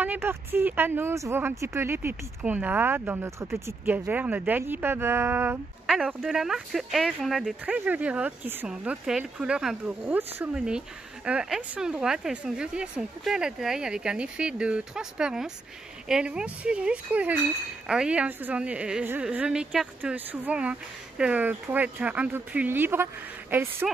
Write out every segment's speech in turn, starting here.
on est parti à Nos voir un petit peu les pépites qu'on a dans notre petite gaverne d'Alibaba. Alors, de la marque Eve, on a des très jolies robes qui sont d'hôtel, couleur un peu rose saumonée. Euh, elles sont droites, elles sont jolies, elles sont coupées à la taille avec un effet de transparence et elles vont jusqu'au genou. Alors, voyez, hein, je, m'écarte souvent hein, euh, pour être un peu plus libre. Elles sont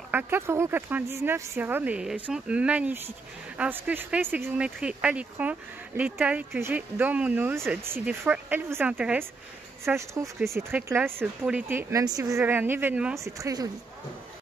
à 4,99€ ces robes et elles sont magnifiques. Alors, ce que je ferai, c'est que je vous mettrai à l'écran les tailles que j'ai dans mon nose si des fois elles vous intéressent. Ça, je trouve que c'est très classe pour l'été. Même si vous avez un événement, c'est très joli.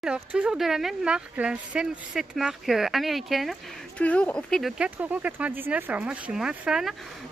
Alors, toujours de la même marque, cette marque euh, américaine, toujours au prix de 4,99€. Alors moi, je suis moins fan.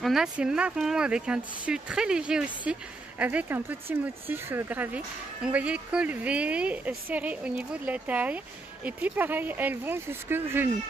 On a ces marrons avec un tissu très léger aussi, avec un petit motif euh, gravé. Donc, vous voyez, col V, serré au niveau de la taille. Et puis, pareil, elles vont jusqu'au genou.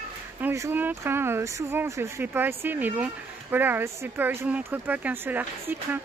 Donc, je vous montre, hein, euh, souvent, je ne fais pas assez, mais bon, voilà, je vous montre pas qu'un seul article. Hein.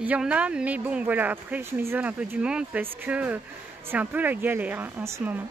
Il y en a, mais bon, voilà, après, je m'isole un peu du monde parce que c'est un peu la galère hein, en ce moment.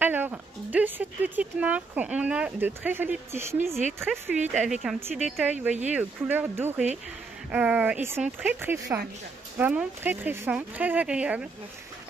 Alors, de cette petite marque, on a de très jolis petits chemisiers, très fluides, avec un petit détail, vous voyez, euh, couleur dorée. Euh, ils sont très très fins, vraiment très très fins, très agréables,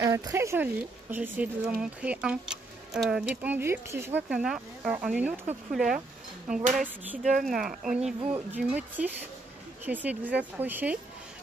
euh, très jolis. J'essaie de vous en montrer un dépendu, puis je vois qu'il y en a en une autre couleur. Donc voilà ce qui donne au niveau du motif. J'essaie de vous approcher.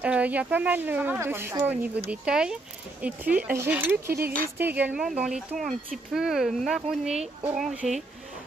Euh, il y a pas mal euh, de choix au niveau des tailles. Et puis j'ai vu qu'il existait également dans les tons un petit peu euh, marronné, orangé.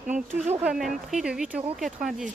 Donc toujours au même prix de 8,99€.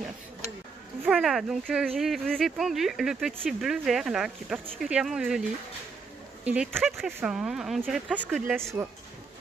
Voilà, donc je vous ai pendu le petit bleu vert là, qui est particulièrement joli. Il est très très fin, hein. on dirait presque de la soie.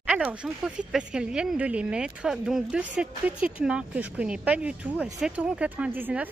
Alors j'en profite parce qu'elles viennent de les mettre. Donc de cette petite marque que je connais pas du tout, à 7,99€,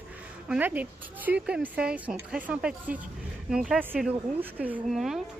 on a des petits tissus comme ça, ils sont très sympathiques. Donc là, c'est le rouge que je vous montre.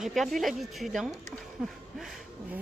J'ai perdu l'habitude. Hein.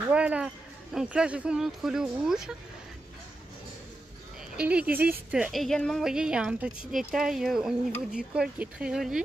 voilà. Donc là, je vous montre le rouge. Il existe également, vous voyez, il y a un petit détail euh, au niveau du col qui est très joli.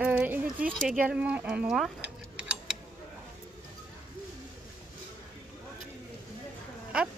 Euh, il existe également en noir. Hop.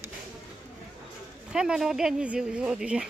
Très mal organisé aujourd'hui.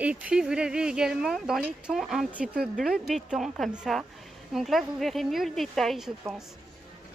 Et puis vous l'avez également dans les tons un petit peu bleu béton comme ça. Donc là vous verrez mieux le détail je pense.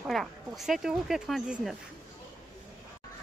Voilà, pour 7,99€.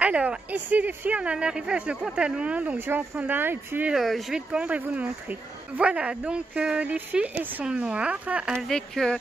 Alors, ici les filles, on a un arrivage de pantalon, donc je vais en prendre un et puis euh, je vais le pendre et vous le montrer. Voilà, donc euh, les filles, elles sont noires avec euh,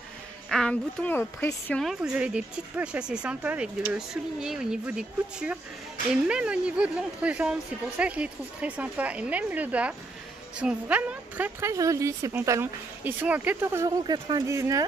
un bouton pression. Vous avez des petites poches assez sympas avec de soulignés au niveau des coutures et même au niveau de l'entrejambe. C'est pour ça que je les trouve très sympas et même le bas sont vraiment très très jolis ces pantalons. Ils sont à 14,99€.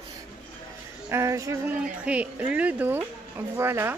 Euh, je vais vous montrer le dos. Voilà.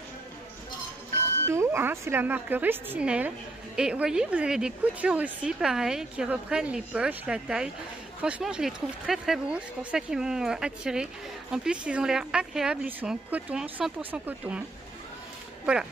Dos, hein, c'est la marque Rustinel. Et vous voyez, vous avez des coutures aussi, pareil, qui reprennent les poches, la taille. Franchement, je les trouve très très beaux. C'est pour ça qu'ils m'ont euh, attiré. En plus, ils ont l'air agréables. Ils sont en coton, 100% coton. Voilà,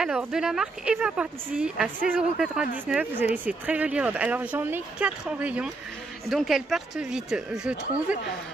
alors, de la marque Eva Party à 16,99€, vous avez ces très jolies robes. Alors, j'en ai 4 en rayon, donc elles partent vite, je trouve.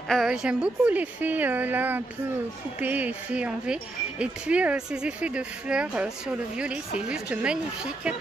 Euh, j'aime beaucoup l'effet euh, là, un peu coupé, effet en V. Et puis, euh, ces effets de fleurs sur le violet, c'est juste magnifique.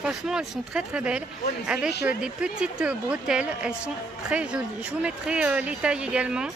Franchement, elles sont très très belles. Avec des petites bretelles, elles sont très jolies. Je vous mettrai les tailles également,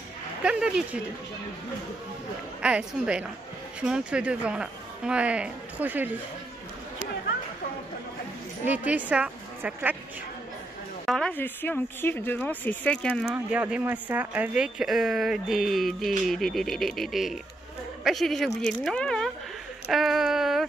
comme d'habitude. Ah, elles sont belles. Hein. Je monte devant là. Ouais, trop joli. L'été, ça, ça claque. Alors là, je suis en kiff devant ces sacs à main. Regardez-moi ça, avec euh, des, des, des, des, des, des, j'ai déjà oublié le nom. Hein. Euh,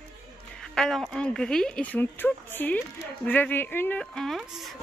alors en gris, ils sont tout petits. Vous avez une anse.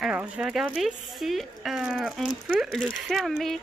Alors, je vais regarder si euh, on peut le fermer.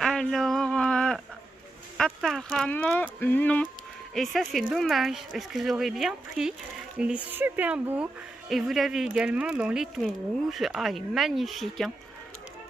Alors, apparemment, non. Et ça, c'est dommage parce que j'aurais bien pris. Il est super beau. Et vous l'avez également dans les tons rouges. Ah, il est magnifique. Hein.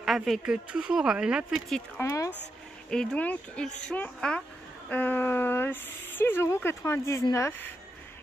Avec toujours la petite anse. Et donc, ils sont à euh, 6,99€.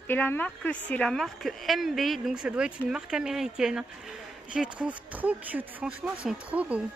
Et la marque, c'est la marque MB. Donc, ça doit être une marque américaine. Je les trouve trop cute. Franchement, ils sont trop beaux.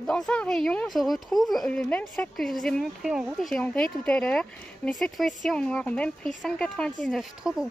Dans un rayon, je retrouve le même sac que je vous ai montré en rouge et en gris tout à l'heure, mais cette fois-ci en noir, au même prix, 5,99, trop beau.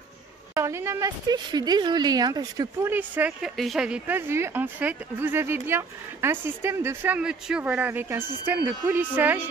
Alors les namastés, je suis désolée hein, parce que pour les sacs, j'avais pas vu en fait, vous avez bien un système de fermeture, voilà, avec un système de polissage.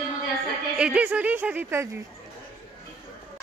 Et désolée, j'avais pas vu.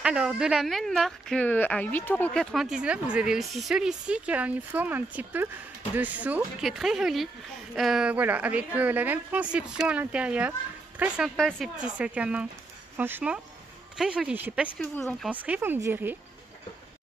Alors de la même marque euh, à 8,99€, vous avez aussi celui-ci qui a une forme un petit peu de seau qui est très joli. Euh, voilà, avec euh, la même conception à l'intérieur. Très sympa ces petits sacs à main. Franchement, très joli. Je ne sais pas ce que vous en penserez, vous me direz.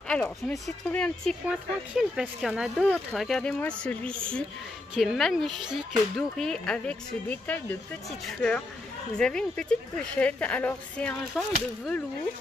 Alors, je me suis trouvé un petit coin tranquille parce qu'il y en a d'autres. Regardez-moi celui-ci qui est magnifique, doré avec ce détail de petites fleurs. Vous avez une petite pochette. Alors, c'est un genre de velours.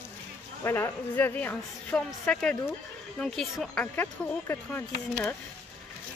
Voilà, vous avez un forme sac à dos. Donc, ils sont à 4,99€.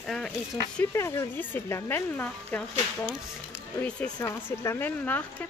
Euh, ils sont super jolis. C'est de la même marque, hein, je pense. Oui, c'est ça. Hein, c'est de la même marque.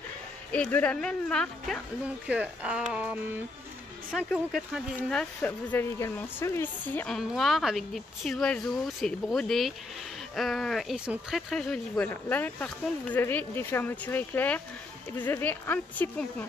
Et de la même marque, donc euh, à 5,99€, vous avez également celui-ci en noir avec des petits oiseaux, c'est brodé. Euh, ils sont très très jolis, voilà. Là par contre vous avez des fermetures éclairs et vous avez un petit pompon.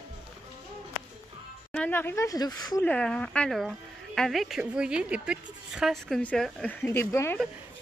Un arrivage de foulard, alors avec, vous voyez, des petites strass comme ça, euh, des bandes,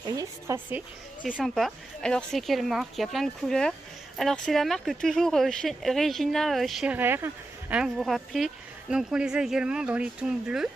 voyez, strassées, c'est sympa. Alors c'est quelle marque? Il y a plein de couleurs. Alors c'est la marque toujours euh, chez Regina Scherer, hein, vous vous rappelez. Donc on les a également dans les tons bleus.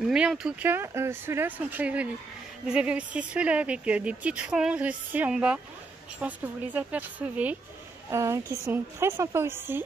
Mais en tout cas, euh, ceux-là sont très jolis. Vous avez aussi ceux-là avec euh, des petites franges aussi en bas. Je pense que vous les apercevez, qui sont très sympas aussi.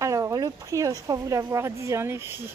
Alors le prix, je crois vous l'avoir dit, en effet.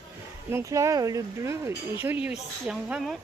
Donc là, le bleu est joli aussi, hein, vraiment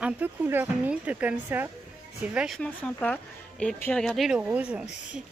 un peu couleur mint comme ça. C'est vachement sympa. Et puis regardez le rose aussi.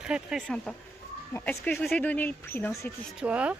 Très très sympa. Bon, Est-ce que je vous ai donné le prix dans cette histoire?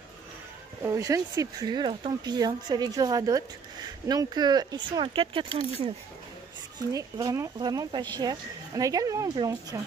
Euh, Je ne sais plus. Alors tant pis, hein, vous savez que je radote. Donc euh, ils sont à 4,99. Ce qui n'est vraiment vraiment pas cher. On a également en blanc. Tiens.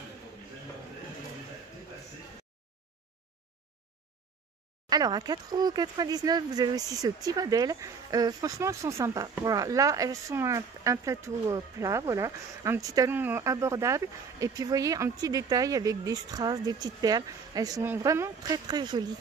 Alors à 4,99€, vous avez aussi ce petit modèle. Euh, franchement, elles sont sympas. Voilà, là, elles sont un, plateau euh, plat, voilà, un petit talon euh, abordable. Et puis, vous voyez, un petit détail avec des strass, des petites perles. Elles sont vraiment très très jolies.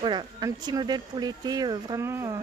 Voilà, un petit modèle pour l'été, vraiment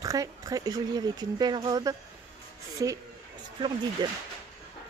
très très joli avec une belle robe. C'est splendide.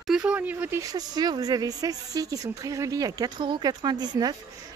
Toujours au niveau des chaussures, vous avez celles-ci qui sont très jolies à 4,99€.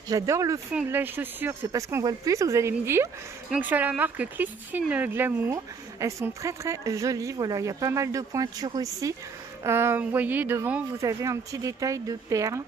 J'adore le fond de la chaussure, c'est parce qu'on voit le plus, vous allez me dire. Donc c'est la marque Christine Glamour. Elles sont très très jolies, voilà, il y a pas mal de pointures aussi. Euh, vous voyez, devant, vous avez un petit détail de perles.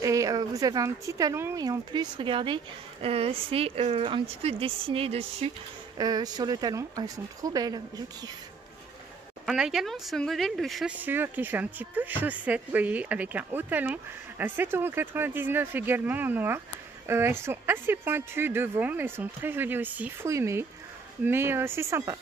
Et euh, vous avez un petit talon et en plus, regardez, euh, c'est un petit peu dessiné dessus sur le talon. Elles sont trop belles, je kiffe. On a également ce modèle de chaussures qui fait un petit peu chaussette, vous voyez, avec un haut talon à 7,99€ également en noir. Euh, elles sont assez pointues devant, mais elles sont très jolies aussi, faut aimer, mais euh, c'est sympa.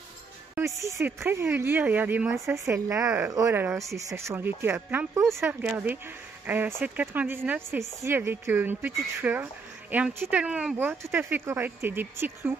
Aussi, c'est très joli, regardez-moi ça, celle-là, euh, oh là là, ça sent l'été à plein pot, ça, regardez. 7,99€ celle-ci avec une petite fleur et un petit talon en bois tout à fait correct et des petits clous.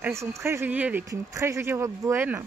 Elles sont très jolies avec une très jolie robe bohème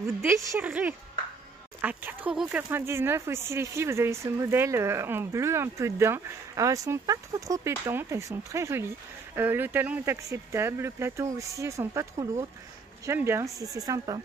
vous déchirerez. À 4,99€ aussi les filles, vous avez ce modèle euh, en bleu un peu daim. Alors elles sont pas trop trop pétantes, elles sont très jolies. Euh, le talon est acceptable, le plateau aussi, elles sont pas trop lourdes. J'aime bien, si c'est sympa.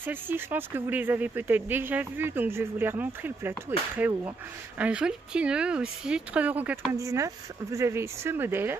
Celles-ci, je pense que vous les avez peut-être déjà vues, donc je vais vous les remontrer. Le plateau est très haut. Hein. Un joli petit nœud aussi, 3,99€. Vous avez ce modèle.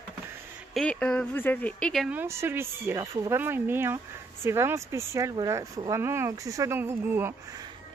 Et euh, vous avez également celui-ci. Alors, il faut vraiment aimer. Hein. C'est vraiment spécial. Voilà, il faut vraiment que ce soit dans vos goûts. Hein.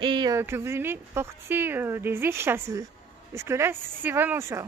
Et euh, que vous aimez porter euh, des échasseuses. Parce que là, c'est vraiment ça.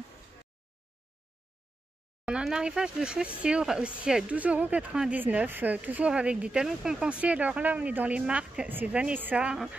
On a un arrivage de chaussures aussi à 12,99€. toujours avec des talons compensés. Alors là, on est dans les marques. C'est Vanessa. Hein.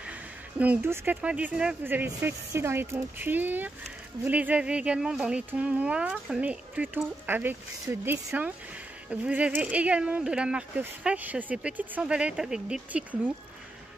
Donc 12,99€. Vous avez celle-ci dans les tons cuir. Vous les avez également dans les tons noirs, mais plutôt avec ce dessin. Vous avez également de la marque Fraîche, ces petites sandalettes avec des petits clous.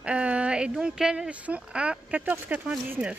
Euh, et donc elles sont à 14,99.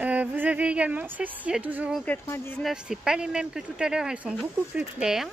Euh, vous avez également celles-ci à 12,99€. C'est pas les mêmes que tout à l'heure, elles sont beaucoup plus claires.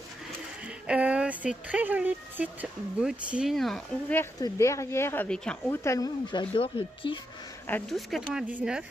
Euh, c'est très jolies petites bottines ouvertes derrière avec un haut talon. J'adore, je kiffe. À 12,99.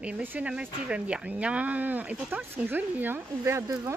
Mais Monsieur Namasté va me dire non. Et pourtant, elles sont jolies, hein, ouvertes devant.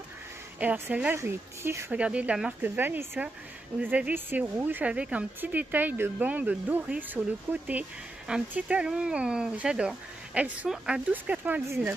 Alors celle-là, je les kiffe. Regardez de la marque Vanessa. Vous avez ces rouges avec un petit détail de bande dorée sur le côté. Un petit talon, euh, j'adore. Elles sont à 12,99.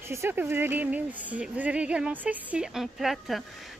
Je suis sûre que vous allez aimer aussi. Vous avez également celles-ci en plate,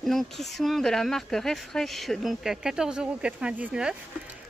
donc qui sont de la marque Refresh, donc à 14,99€,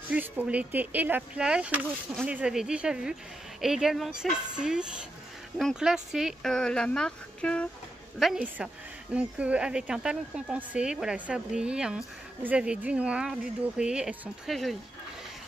plus pour l'été et la plage. Les autres, on les avait déjà vues. Et également celle-ci. Donc là, c'est euh, la marque Vanessa. Donc euh, avec un talon compensé, voilà, ça brille. Hein. Vous avez du noir, du doré, elles sont très jolies.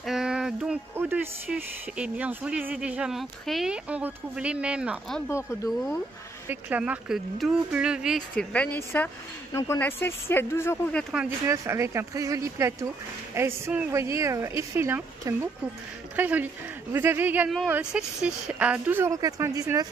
Euh, donc au-dessus, eh bien, je vous les ai déjà montrées. On retrouve les mêmes en Bordeaux avec la marque W, c'est Vanessa. Donc on a celle-ci à 12,99€ avec un très joli plateau. Elles sont, vous voyez, euh, effélin, j'aime beaucoup, très joli. Vous avez également euh, celle-ci à 12,99€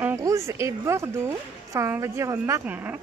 en rose et bordeaux, enfin on va dire marron, hein.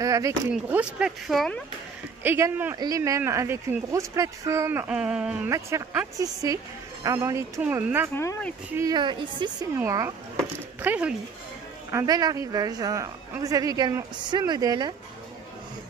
euh, avec une grosse plateforme. Également les mêmes avec une grosse plateforme en matière intissée, dans les tons marron et puis ici c'est noir, très joli un bel arrivage. Vous avez également ce modèle.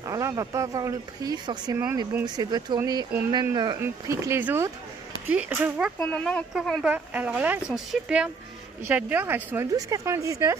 Alors là, on va pas avoir le prix forcément, mais bon, ça doit tourner au même euh, prix que les autres. Puis, je vois qu'on en a encore en bas. Alors là, elles sont superbes. J'adore, elles sont à 12,99.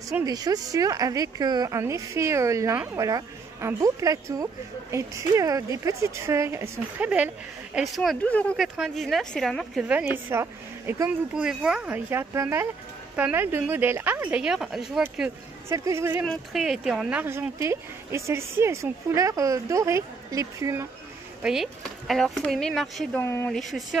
Ce sont des chaussures avec euh, un effet euh, lin, voilà, un beau plateau et puis des petites feuilles. Elles sont très belles. Elles sont à 12,99€. C'est la marque Vanessa. Et comme vous pouvez voir, il y a pas mal pas mal de modèles. Ah, d'ailleurs, je vois que celle que je vous ai montrée était en argenté et celles-ci, elles sont couleur euh, dorée, les plumes. Vous voyez? Alors, faut aimer marcher dans les chaussures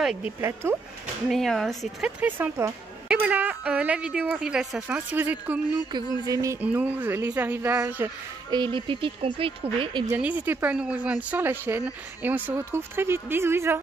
avec des plateaux, mais euh, c'est très très sympa. Et voilà, euh, la vidéo arrive à sa fin. Si vous êtes comme nous, que vous aimez nos, les arrivages et les pépites qu'on peut y trouver, eh bien n'hésitez pas à nous rejoindre sur la chaîne et on se retrouve très vite. Bisous Isa